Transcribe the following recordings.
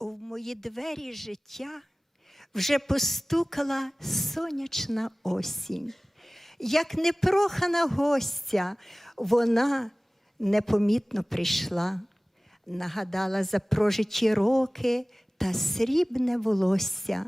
в мої двері життя вже постукала сонячна осінь. Як непрохана гостя, вона непомітно прийшла, нагадала за прожиті роки та срібне волосся.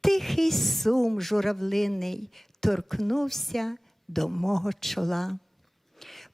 Тихий сум журавлиний торкнувся до мого чола.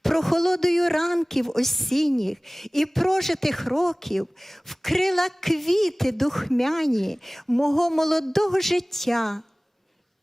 Прохолодою ранків осінніх і прожитих років вкрила квіти духмяні мого молодого життя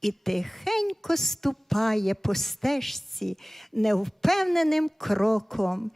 і тихенько ступає по стежці невпевненим кроком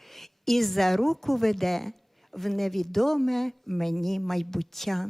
і за руку веде в невідоме мені майбуття.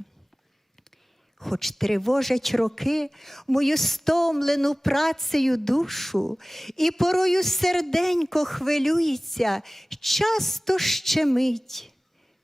Хоч тривожать роки мою стомлену працею душу, і порою серденько хвилюється, часто щемить.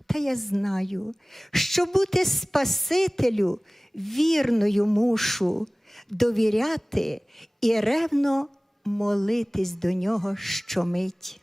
Та я знаю, що бути Спасителю вірною мушу, довіряти і ревно молитись до нього щомить.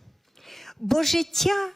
Бо життя,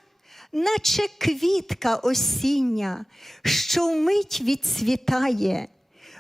наче квітка осіння, що вмить відцвітає,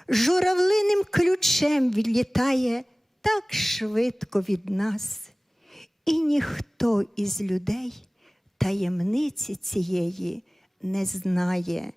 журавлиним ключем відлітає так швидко від нас, і ніхто із людей таємниці цієї не знає,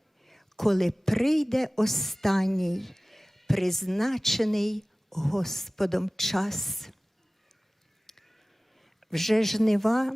коли прийде останній, призначений Господом час. Вже жнива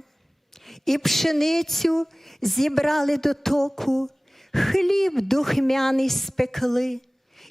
і пшеницю зібрали до току, хліб духмяний спекли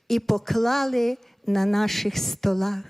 і поклали на наших столах.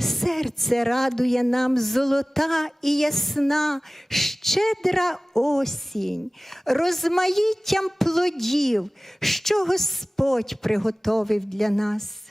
Серце радує нам золота і ясна, щедра осінь, розмаїттям плодів, що Господь приготовив для нас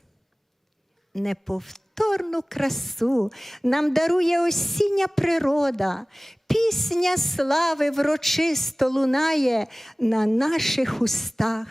неповторну красу нам дарує осіння природа, пісня слави врочисто лунає на наших устах.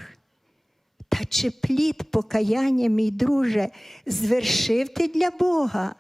Та чи плід покаяння, мій друже, звершив ти для Бога?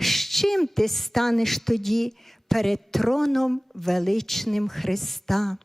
З чим ти станеш тоді перед троном величним Христа?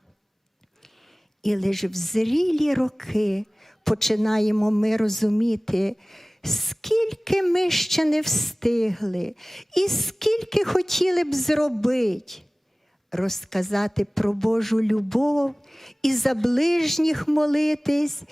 І лише в зрілі роки починаємо ми розуміти, скільки ми ще не встигли, і скільки хотіли б зробити, розказати про Божу любов і за ближніх молитись,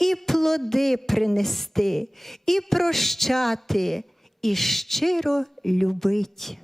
і плоди принести, і прощати, і щиро любить.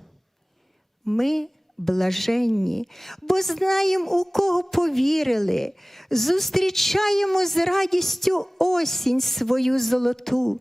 Ми блаженні, бо знаємо, у кого повірили, зустрічаємо з радістю осінь свою золоту.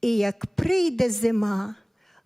І як прийде зима,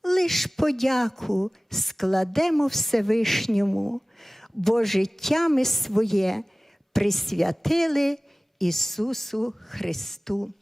лиш подяку складемо Всевишньому, бо життя ми своє присвятили Ісусу Христу.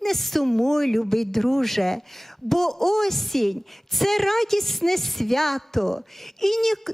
Не сумуй, любий друже, бо осінь це радісне свято, і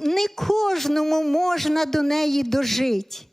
не кожному можна до неї дожить.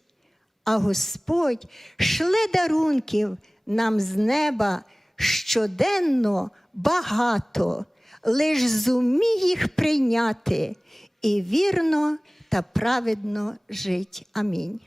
А Господь шле дарунків нам з неба щоденно багато, лиш зумій їх прийняти і вірно та праведно жить. Амінь.